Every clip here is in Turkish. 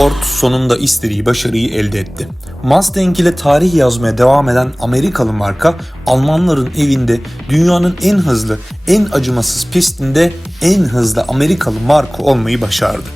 Ford sonunda istediği başarıyı elde etti. Mustang ile tarih yazmaya devam eden Amerikalı marka, Almanların evinde dünyanın en hızlı, en acımasız pistinde en hızlı Amerikalı marka olmayı başardı.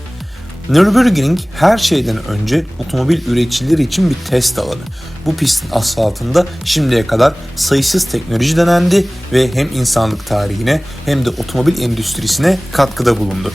Nürburgring her şeyden önce otomobil üreticileri için bir test alanı. Bu pistin asfaltında şimdiye kadar sayısız teknoloji denendi ve hem insanlık tarihine hem de otomobil endüstrisine katkıda bulundu.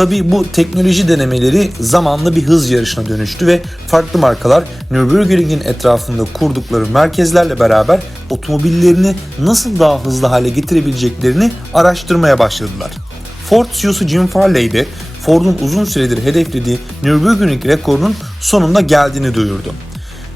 Tabi bu teknoloji denemeleri zamanla bir hız yarışına dönüştü ve farklı markalar Nürburgring'in etrafında kurdukları merkezlerle beraber otomobillerini nasıl daha hızlı hale getirebileceklerini araştırmaya başladılar. Ford CEO'su Jim Farley de Ford'un uzun süredir hedeflediği Nürburgring rekorunun sonunda geldiğini duyurdu.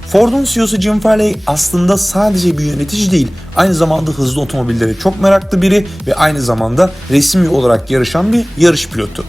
Ford'un CEO'su Jim Farley aslında sadece bir yönetici değil, aynı zamanda hızlı otomobillere çok meraklı biri ve aynı zamanda resmi olarak yarışan bir yarış pilotu.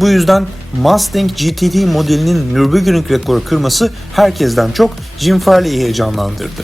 Bu yüzden Mustang GTD modelinin Nürburgring rekoru kırması herkesten çok Jim Farley'i heyecanlandırdı.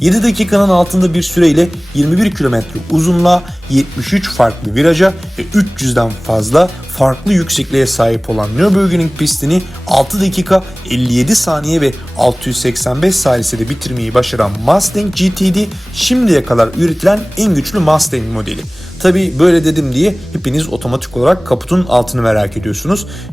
7 dakikanın altında bir süreyle 21 kilometre uzunluğa 73 farklı viraja ve 300'den fazla farklı yüksekliğe sahip olan Nürburgring pistini 6 dakika 57 saniye ve 685 saniyede bitirmeyi başaran Mustang GTD şimdiye kadar üretilen en güçlü Mustang modeli. Tabi böyle dedim diye hepiniz otomatik olarak kaputun altını merak ediyorsunuz.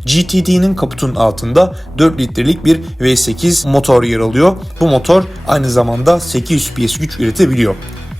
GTD'nin kaputun altında 4 litrelik bir V8 motor yer alıyor. Bu motor aynı zamanda 800 PS güç üretebiliyor.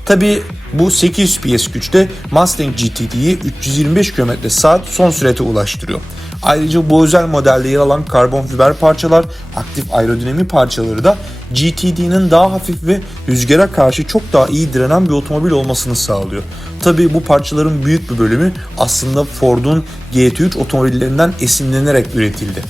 Tabi bu 800 PS güçte Mustang GTD'yi 325 km saat son sürete ulaştırıyor. Ayrıca bu özel modelde yer alan karbon fiber parçalar, aktif aerodinami parçaları da GTD'nin daha hafif ve rüzgara karşı çok daha iyi direnen bir otomobil olmasını sağlıyor. Tabii bu parçaların büyük bir bölümü aslında Ford'un GT3 otomobillerinden esinlenerek üretildi.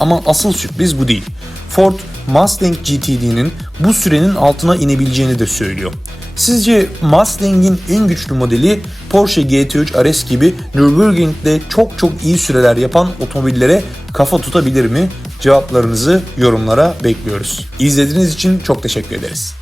Ama asıl sürpriz bu değil. Ford Mustang GTD'nin bu sürenin altına inebileceğini de söylüyor. Sizce Mustang'in en güçlü modeli Porsche GT3 RS gibi Nürburgring'de çok çok iyi süreler yapan otomobillere kafa tutabilir mi? Cevaplarınızı yorumlara bekliyoruz. İzlediğiniz için çok teşekkür ederiz.